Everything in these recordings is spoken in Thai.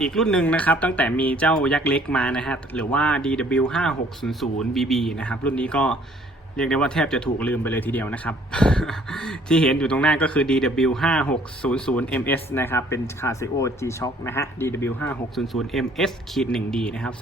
อีกรุ่นหนึ่งนะครับตั้งแต่มีเจ้ายักษ์เล็กมานะฮะหรือว่า DW 5 6 0 0 BB นะครับรุ่นนี้ก็เรียกได้ว่าแทบจะถูกลืมไปเลยทีเดียวนะครับ ที่เห็นอยู่ตรงหน้าก็คือ DW 5 6 0 0 MS นะครับเป็น Casio G Shock นะฮะ DW 5 6 0 0 MS ขีด 1D นะครับ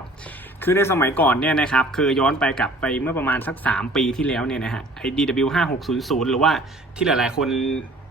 3229 คือในสมัยก่อนเนี่ยนะครับคือย้อนไปกลับไปเมื่อประมาณสัก 3 ปีที่แล้วเนี่ยนะฮะไอ้ DW 5 6 0 0 หรือว่าที่หลายๆ คน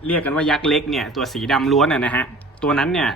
เรียกกันว่ายักษ์เล็กเนี่ยตัวสีดำล้วนนะนะฮะ ตัวนั้นเนี่ย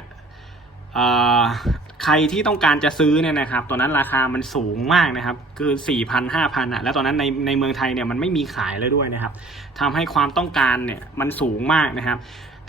ใครที่ต้องการจะซื้อเนี่ยนะครับตัวนั้นราคามันสูงมากนะครับคือ4 0 0 0 5,000อะแล้วตอนนั้นในในเมืองไทยเนี่ยมันไม่มีขายเลยด้วยนะครับทำให้ความต้องการเนี่ยมันสูงมากนะครับ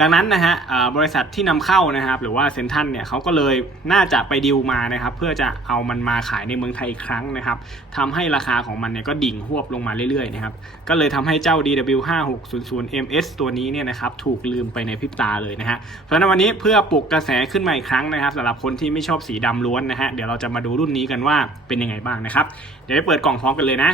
ดังนั้นนะฮะบริษัทที่นำเข้านะครับ หรือว่าเซนทันเนี่ยเขาก็เลยน่าจะไปดิวมานะครับ เพื่อจะเอามันมาขายในเมืองไทยอีกครั้งนะครับทำให้ราคาของมันเนี่ยก็ดิ่งหวบลงมาเรื่อยๆนะครับ ก็เลยทำให้เจ้า DW 5 6 0 0 MS ตัวนี้เนี่ยนะครับถูกลืมไปในพริบตาเลยนะฮะ เพราะฉะนั้นวันนี้เพื่อปลุกกระแสขึ้นมาอีกครั้งนะครับสำหรับคนที่ไม่ชอบสีดำล้วนนะฮะ เดี๋ยวเราจะมาดูรุ่นนี้กันว่าเป็นยังไงบ้างนะครับ เดี๋ยวไปเปิดกล่องพร้อมกันเลยนะ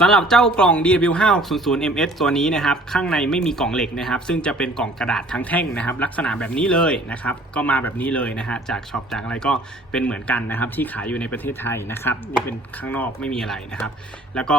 สำหรับเจ้ากล่อง DW 5 6 0 0 MS ตัวนี้นะครับ ข้างในไม่มีกล่องเหล็กนะครับ ซึ่งจะเป็นกล่องกระดาษทั้งแท่งนะครับ ลักษณะแบบนี้เลยนะครับ ก็มาแบบนี้เลยนะฮะ จากช็อปจากอะไรก็เป็นเหมือนกันนะครับ ที่ขายอยู่ในประเทศไทยนะครับ นี่เป็นข้างนอกไม่มีอะไรนะครับ แล้วก็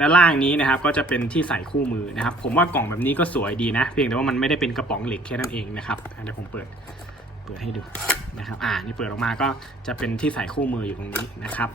ด้านล่างนี้นะครับ ก็จะเป็นที่ใส่คู่มือนะครับ ผมว่ากล่องแบบนี้ก็สวยดีนะ เพียงแต่ว่ามันไม่ได้เป็นกระป๋องเหล็กแค่นั้นเองนะครับเดี๋ยวผมเปิดเปิดให้ดูนะครับ อ่า นี่เปิดออกมาก็จะเป็นที่ใส่คู่มืออยู่ตรงนี้นะครับ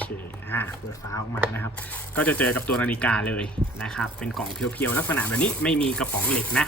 เคอ่าเปิดฝาออกมานะครับ ก็จะเจอกับตัวนาฬิกาเลยนะครับ เป็นกล่องเพียวๆลักษณะแบบนี้ไม่มีกระป๋องเหล็กนะ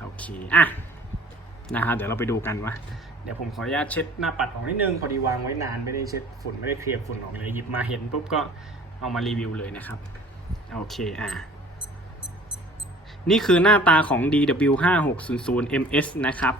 โอเคอะนะครับเดี๋ยวเราไปดูกันว่าเดี๋ยวผมขออนุญาตเช็ดหน้าปัดออกนิดนึงพอดีวางไว้นานไม่ได้เช็ดฝุ่นไม่ได้เคลียร์ฝุ่นออกเลยหยิบมาเห็นปุ๊บก็เอามารีวิวเลยนะครับโอเคอะนี่คือหน้าตาของ DW 5 6 0 0 MS นะครับ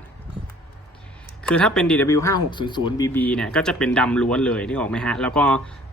คือถ้าเป็น DW 5 6 0 0 BB เนี่ยก็จะเป็นดำล้วนเลยนี่ออกไหมฮะ แล้วก็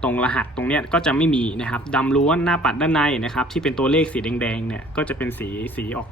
ตรงรหัสตรงเนี้ยก็จะไม่มีนะครับดำล้วนหน้าปัดด้านในนะครับที่เป็นตัวเลขสีแดงๆเนี่ยก็จะเป็นสีสีออก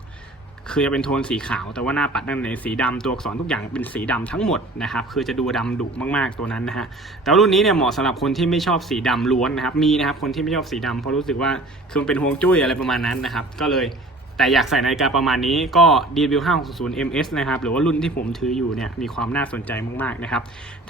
คือจะเป็นโทนสีขาว แต่ว่าหน้าปัดด้านในสีดำตัวอักษรทุกอย่างเป็นสีดำทั้งหมดนะครับคือจะดูดำดุมากๆตัวนั้นนะฮะแต่รุ่นนี้เนี่ยเหมาะสำหรับคนที่ไม่ชอบสีดำล้วนนะครับมีนะครับคนที่ไม่ชอบสีดำเพราะรู้สึกว่าคือมันเป็นฮวงจุ้ยอะไรประมาณนั้นนะครับก็เลย แต่อยากใส่นาฬิกาประมาณนี้ก็ DW 5 6 0 MS นะครับ หรือว่ารุ่นที่ผมถืออยู่เนี่ยมีความน่าสนใจมากๆนะครับ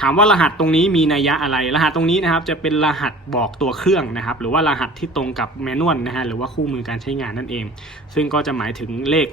ถามว่ารหัสตรงนี้มีนัยยะอะไร รหัสตรงนี้นะครับจะเป็นรหัสบอกตัวเครื่องนะครับ หรือว่ารหัสที่ตรงกับแมนนวลนะฮะหรือว่าคู่มือการใช้งานนั่นเอง ซึ่งก็จะหมายถึงเลข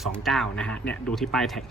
3229 นะฮะเนี่ยดูที่ป้ายแท็ก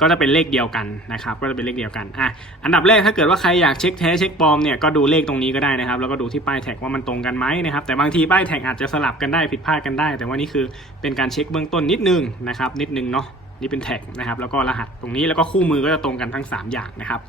ก็จะเป็นเลขเดียวกันนะครับก็จะเป็นเลขเดียวกันอะอันดับแรกถ้าเกิดว่าใครอยากเช็คแท้เช็คปลอมเนี่ยก็ดูเลขตรงนี้ก็ได้นะครับแล้วก็ดูที่ป้ายแท็กว่ามันตรงกันไหมนะครับแต่บางทีป้ายแท็กอาจจะสลับกันได้ผิดพลาดกันได้ แต่ว่านี่คือเป็นการเช็คเบื้องต้นนิดนึงนะครับนิดนึงเนาะนี่เป็นแท็กนะครับแล้วก็รหัสตรงนี้แล้วก็คู่มือก็จะตรงกันทั้ง 3 อย่างนะครับ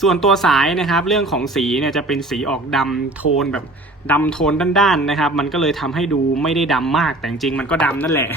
ส่วนตัวสายนะครับเรื่องของสีเนี่ยจะเป็นสีออกดำโทนแบบดำโทนด้านๆนะครับ มันก็เลยทำให้ดูไม่ได้ดำมากแต่จริงมันก็ดำนั่นแหละ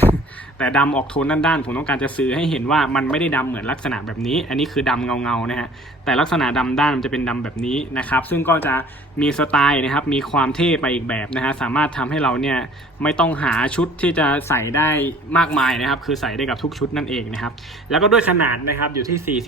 แต่ดำออกโทนด้านๆผมต้องการจะสื่อให้เห็นว่ามันไม่ได้ดำเหมือนลักษณะแบบนี้ อันนี้คือดำเงาๆนะฮะแต่ลักษณะดำด้านมันจะเป็นดำแบบนี้นะครับ ซึ่งก็จะมีสไตล์นะครับ มีความเท่ไปอีกแบบนะฮะสามารถทำให้เราเนี่ยไม่ต้องหาชุดที่จะใส่ได้มากมายนะครับ คือใส่ได้กับทุกชุดนั่นเองนะครับ แล้วก็ด้วยขนาดนะครับอยู่ที่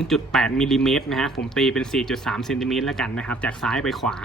42.8มิลลิเมตรนะฮะผมตีเป็น 4.3เซนติเมตรแล้วกันนะครับ จากซ้ายไปขวา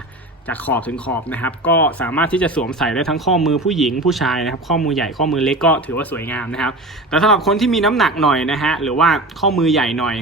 จากขอบถึงขอบนะครับ ก็สามารถที่จะสวมใส่ได้ทั้งข้อมือผู้หญิงผู้ชายนะครับ ข้อมือใหญ่ข้อมือเล็กก็ถือว่าสวยงามนะครับ แต่สำหรับคนที่มีน้ำหนักหน่อยนะฮะหรือว่าข้อมือใหญ่หน่อย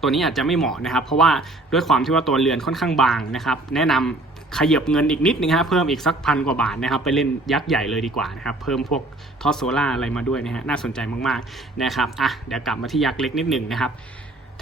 ตัวนี้อาจจะไม่เหมาะนะครับ เพราะว่าด้วยความที่ว่าตัวเรือนค่อนข้างบางนะครับ แนะนำขยับเงินอีกนิดนึงครับเพิ่มอีกสักพันกว่าบาทนะครับ ไปเล่นยักษ์ใหญ่เลยดีกว่านะครับ เพิ่มพวกทอสโซล่าอะไรมาด้วยนะฮะน่าสนใจมากๆนะครับอะเดี๋ยวกลับมาที่ยักษ์เล็กนิดหนึ่งนะครับ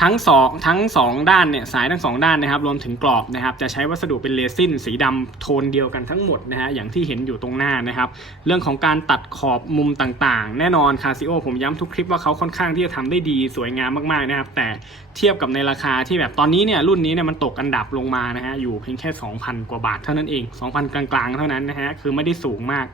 ทั้งสองทั้งสองด้านเนี่ยสายทั้งสองด้านนะครับรวมถึงกรอบนะครับจะใช้วัสดุเป็นเรซินสีดำโทนเดียวกันทั้งหมดนะฮะอย่างที่เห็นอยู่ตรงหน้านะครับ เรื่องของการตัดขอบมุมต่างๆ แน่นอนคาซิโอผมย้ำทุกคลิปว่าเขาค่อนข้างที่จะทำได้ดีสวยงามมากๆนะครับ แต่เทียบกับในราคาที่แบบตอนนี้เนี่ยรุ่นนี้เนี่ยมันตกอันดับลงมานะฮะอยู่เพียงแค่ 2,000 กว่าบาทเท่านั้นเอง 2,000 กลางๆ เท่านั้นนะฮะคือไม่ได้สูงมาก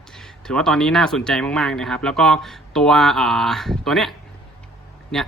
ถือว่าตอนนี้น่าสนใจมากๆนะครับ แล้วก็ตัวอ่าตัวเนี้ยเนี่ย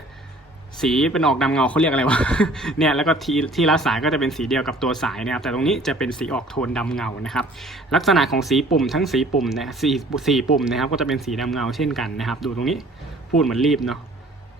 สีเป็นออกดำเงาเขาเรียกอะไรวะ เนี่ยแล้วก็ที่ที่ละสายก็จะเป็นสีเดียวกับตัวสายนะครับแต่ตรงนี้จะเป็นสีออกโทนดำเงานะครับลักษณะของสีปุ่มทั้งสีปุ่มนะสีสีปุ่มนะครับก็จะเป็นสีดำเงาเช่นกันนะครับ ดูตรงนี้พูดเหมือนรีบเนาะ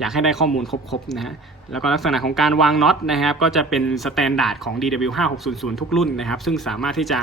อยากให้ได้ข้อมูลครบๆนะฮะ แล้วก็ลักษณะของการวางน็อตนะครับ ก็จะเป็นสแตนดาร์ดของ DW 5600 ทุกรุ่นนะครับ ซึ่งสามารถที่จะ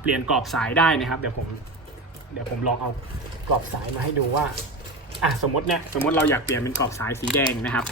เปลี่ยนกรอบสายได้นะครับ เดี๋ยวผมเดี๋ยวผมลองเอากรอบสายมาให้ดูว่าอะสมมติเนี่ยสมมติเราอยากเปลี่ยนเป็นกรอบสายสีแดงนะครับ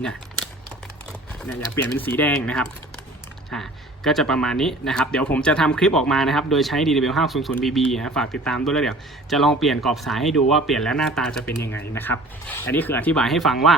เนี่ยเนี่ยอยากเปลี่ยนเป็นสีแดงนะครับอ่าก็จะประมาณนี้นะครับ เดี๋ยวผมจะทำคลิปออกมานะครับ โดยใช้ DW500BB นะฝากติดตามด้วยแล้วเดี๋ยวจะลองเปลี่ยนกรอบสายให้ดูว่าเปลี่ยนแล้วหน้าตาจะเป็นยังไงนะครับ อันนี้คืออธิบายให้ฟังว่า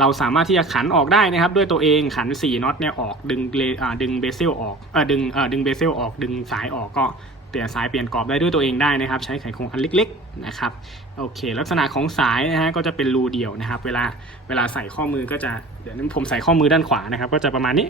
เราสามารถที่จะขันออกได้นะครับด้วยตัวเองขัน4น็อตเนี่ยออกดึงเลดึงเบเซลออกเออดึงเออดึงเบเซลออกดึงสายออกก็ เปลี่ยนสายเปลี่ยนกรอบได้ด้วยตัวเองได้นะครับ ใช้ไขควงอันเล็กๆนะครับโอเค ลักษณะของสายนะฮะก็จะเป็นรูเดียวนะครับ เวลาเวลาใส่ข้อมือก็จะเดี๋ยวนั้ผมใส่ข้อมือด้านขวานะครับ ก็จะประมาณนี้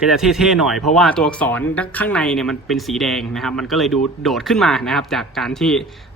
ก็จะเท่ๆหน่อยเพราะว่าตัวอักษรข้างในเนี่ยมันเป็นสีแดงนะครับ มันก็เลยดูโดดขึ้นมานะครับ จากการที่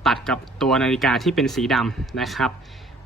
ตัดกับตัวนาฬิกาที่เป็นสีดำนะครับ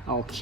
โอเค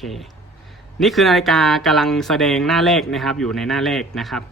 นี่คือนาฬิกากำลังแสดงหน้าเลขนะครับ อยู่ในหน้าเลขนะครับ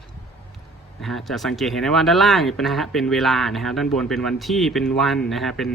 นะฮะจะสังเกตเห็นได้ว่าด้านล่างเป็นนะฮะเป็นเวลานะฮะด้านบนเป็นวันที่เป็นวันนะฮะเป็น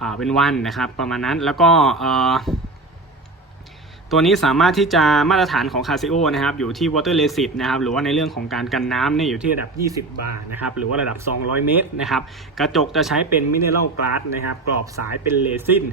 อ่าเป็นวันนะครับประมาณนั้นแล้วก็เอ่อ ตัวนี้สามารถที่จะมาตรฐานของ Casio นะครับอยู่ที่ water resist นะครับหรือว่าในเรื่องของการกันน้ำเนี่ยอยู่ที่ระดับ 20 บาร์นะครับหรือว่าระดับ 200 เมตรนะครับกระจกจะใช้เป็น mineral glass นะครับกรอบสายเป็นเรซิน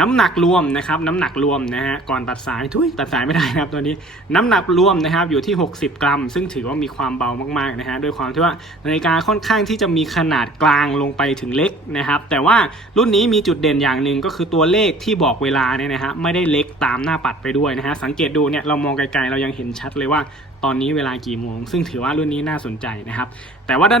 น้ำหนักรวมนะครับน้ำหนักรวมนะฮะก่อนตัดสายทุยตัดสายไม่ได้นะครับตัวนี้น้ำหนักรวมนะครับอยู่ที่ 60 กรัม ซึ่งถือว่ามีความเบามากๆนะฮะด้วยความที่ว่านาฬิกาค่อนข้างที่จะมีขนาดกลางลงไปถึงเล็กนะครับแต่ว่ารุ่นนี้มีจุดเด่นอย่างหนึ่งก็คือตัวเลขที่บอกเวลาเนี่ยนะฮะไม่ได้เล็กตามหน้าปัดไปด้วยนะฮะสังเกตดูเนี่ยเรามองไกลๆเรายังเห็นชัดเลยว่าตอนนี้เวลากี่โมง ซึ่งถือว่ารุ่นนี้น่าสนใจนะครับ แต่ว่าด้า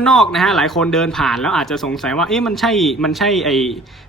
นนอกนะฮะหลายคนเดินผ่านแล้วอาจจะสงสัยว่าเอ๊ะมันใช่มันใช่ไอ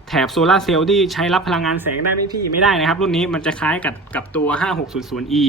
แถบโซลาร์เซลล์ที่ใช้รับพลังงานแสงได้ไหมพี่ไม่ได้นะครับ รุ่นนี้มันจะคล้ายกับกับตัว 5600E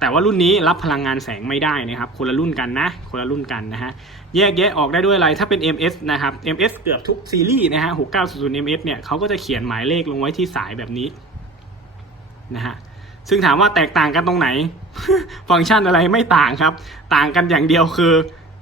แต่ว่ารุ่นนี้รับพลังงานแสงไม่ได้นะครับ คนละรุ่นกันนะ คนละรุ่นกันนะฮะ แยกแยะออกได้ด้วยอะไร ถ้าเป็น MS นะครับ MS เกือบทุกซีรีส์นะฮะ 6900 MS เนี่ยเขาก็จะเขียนหมายเลขลงไว้ที่สายแบบนี้นะฮะ ซึ่งถามว่าแตกต่างกันตรงไหน ฟังก์ชันอะไรไม่ต่างครับ ต่างกันอย่างเดียวคือ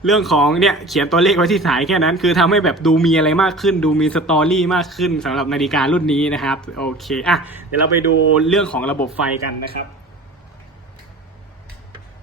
เรื่องของเนี่ยเขียนตัวเลขไว้ที่สายแค่นั้น คือทำให้แบบดูมีอะไรมากขึ้น ดูมีสตอรี่มากขึ้นสำหรับนาฬิการุ่นนี้นะครับ โอเคอะเดี๋ยวเราไปดูเรื่องของระบบไฟกันนะครับ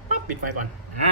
ปั๊บปิดไฟก่อนอ่า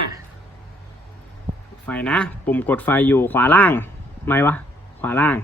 ไฟนะ ปุ่มกดไฟอยู่ขวาล่าง ไม่วะ ขวาล่าง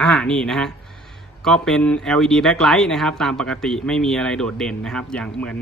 อ่า นี่นะฮะ ก็เป็น LED backlight นะครับ ตามปกติไม่มีอะไรโดดเด่นนะครับ อย่างเหมือน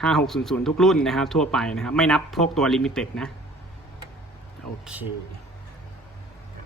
5600 ทุกรุ่นนะครับ ทั่วไปนะครับ ไม่นับพวกตัว limited นะ โอเค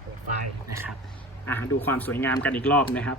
เปิดไฟนะครับอ่าดูความสวยงามกันอีกรอบนะครับ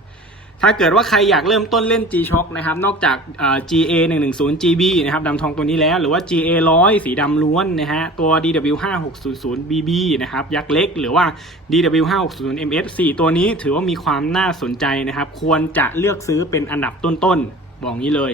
ถ้าเกิดว่าใครอยากเริ่มต้นเล่น G-Shock นะครับ นอกจากเอ่อ GA 110 GB นะครับดำทองตัวนี้แล้ว หรือว่า GA 100 สีดำล้วนนะฮะ ตัว DW 5600 BB นะครับ ยักษ์เล็ก หรือว่า DW 560 MS 4 ตัวนี้ถือว่ามีความน่าสนใจนะครับ ควรจะเลือกซื้อเป็นอันดับต้นๆ บอกงี้เลย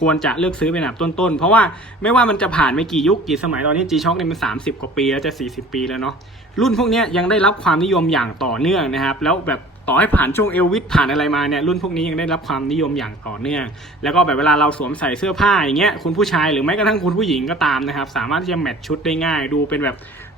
ควรจะเลือกซื้อเป็นอันดับต้นๆ เพราะว่าไม่ว่ามันจะผ่านไม่กี่ยุคกี่สมัยตอนนี้ G-Shock เนี่ยมัน 30 กว่าปีแล้วจะ 40 ปีแล้วเนาะ รุ่นพวกนี้ยยังได้รับความนิยมอย่างต่อเนื่องนะครับ แล้วแบบ ต่อให้ผ่านช่วงเอลวิสผ่านอะไรมาเนี่ยรุ่นพวกนี้ยังได้รับความนิยมอย่างต่อเนื่อง แล้วก็แบบเวลาเราสวมใส่เสื้อผ้าอย่างเงี้ยคุณผู้ชายหรือแม้กระทั่งคุณผู้หญิงก็ตามนะครับ สามารถที่จะแมทชุดได้ง่าย ดูเป็นแบบ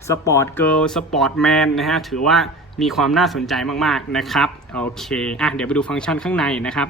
สปอร์ตเกิร์ลสปอร์ตแมนนะฮะถือว่ามีความน่าสนใจมากๆนะครับโอเคอะเดี๋ยวไปดูฟังก์ชันข้างในนะครับ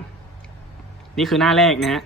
นี่คือหน้าแรกนะฮะ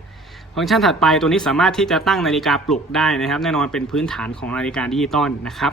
ฟังก์ชันถัดไปตัวนี้สามารถที่จะตั้งนาฬิกาปลุกได้นะครับ แน่นอนเป็นพื้นฐานของนาฬิกาดิจิตอลนะครับ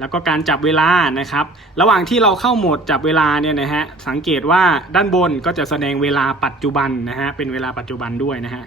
แล้วก็การจับเวลานะครับ ระหว่างที่เราเข้าโหมดจับเวลาเนี่ยนะฮะ สังเกตว่าด้านบนก็จะแสดงเวลาปัจจุบันนะฮะ เป็นเวลาปัจจุบันด้วยนะฮะ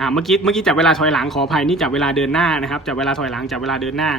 อ่า เมื่อกี้ เมื่อกี้จับเวลาถอยหลังขออภัยนี่จับเวลาเดินหน้านะครับ จับเวลาถอยหลังจับเวลาเดินหน้า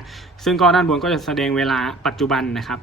ซึ่งก็ด้านบนก็จะแสดงเวลาปัจจุบันนะครับ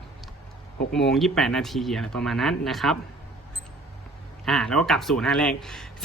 6โมง28 นาทีอะไรประมาณนั้นนะครับ อ่าแล้วก็กลับสู่หน้าแรก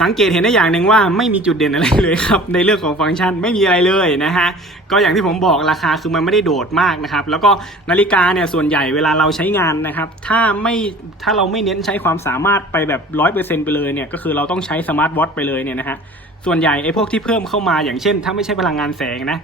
สังเกตเห็นได้อย่างหนึ่งว่าไม่มีจุดเด่นอะไรเลยครับ ในเรื่องของฟังก์ชันไม่มีอะไรเลยนะฮะก็อย่างที่ผมบอกราคาคือมันไม่ได้โดดมากนะครับ แล้วก็นาฬิกาเนี่ยส่วนใหญ่เวลาเราใช้งานนะครับ ถ้าไม่ถ้าเราไม่เน้นใช้ความสามารถไปแบบร้อยเปอร์เซ็นไปเลยเนี่ยก็คือเราต้องใช้สมาร์ทวอทไปเลยเนี่ยนะฮะส่วนใหญ่ไอ้พวกที่เพิ่มเข้ามาอย่างเช่น ถ้าไม่ใช่พลังงานแสงนะ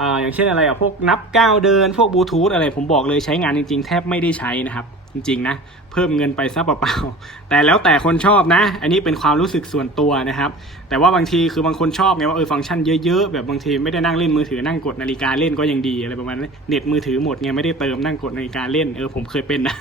อ่าอย่างเช่นอะไรอะพวกนับก้าวเดิน พวกบลูทูธอะไรผมบอกเลยใช้งานจริงๆ แทบไม่ได้ใช้นะครับ จริงๆนะเพิ่มเงินไปซะเปล่าๆแต่แล้วแต่คนชอบนะ อันนี้เป็นความรู้สึกส่วนตัวนะครับ แต่ว่าบางทีคือบางคนชอบไงว่าเออฟังก์ชันเยอะๆแบบบางทีไม่ได้นั่งเล่นมือถือนั่งกดนาฬิกาเล่นก็ยังดีอะไรประมาณนั้นเน็ตมือถือหมดไงไม่ได้เติมนั่งกดนาฬิกาเล่นเออผมเคยเป็นนะ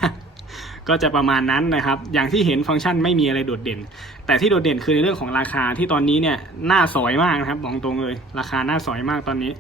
ก็จะประมาณนั้นนะครับ อย่างที่เห็นฟังก์ชันไม่มีอะไรโดดเด่น แต่ที่โดดเด่นคือในเรื่องของราคาที่ตอนนี้เนี่ยน่าสอยมากนะครับบอกตรงเลย ราคาน่าสอยมากตอนนี้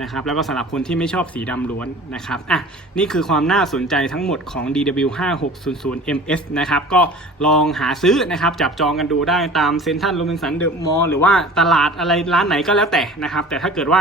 นะครับแล้วก็สำหรับคนที่ไม่ชอบสีดำล้วนนะครับอะนี่คือความน่าสนใจทั้งหมดของ DW 5 6 0 0 MS นะครับก็ลองหาซื้อนะครับจับจองกันดูได้ตามเซ็นทรัลโรบินสันเดอะมอลล์หรือว่าตลาดอะไรร้านไหนก็แล้วแต่นะครับแต่ถ้าเกิดว่า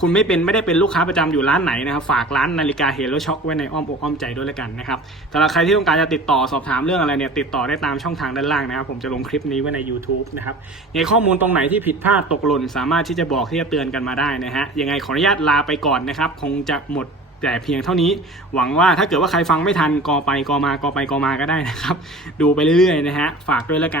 คุณไม่เป็นไม่ได้เป็นลูกค้าประจำอยู่ร้านไหนนะครับ ฝากร้านนาฬิกาเฮโ o ช็อคไว้ในอ้อมอกอ้อมใจด้วยแล้วกันนะครับสำหรับใครที่ต้องการจะติดต่อสอบถามเรื่องอะไรเนี่ยติดต่อได้ตามช่องทางด้านล่างนะครับ ผมจะลงคลิปนี้ไว้ใน YouTube นะครับในข้อมูลตรงไหนที่ผิดพลาดตกหล่น สามารถที่จะบอกที่จะเตือนกันมาได้นะฮะยังไงขออนุญาตลาไปก่อนนะครับ คงจะหมดแต่เพียงเท่านี้หวังว่าถ้าเกิดว่าใครฟังไม่ทันกอไปกอมากอไปกอมาก็ได้นะครับ ดูไปเรื่อยๆนะฮะฝากด้วยแล้วกั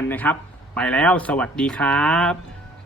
นนะครับ ไปแล้วสวัสดีครับ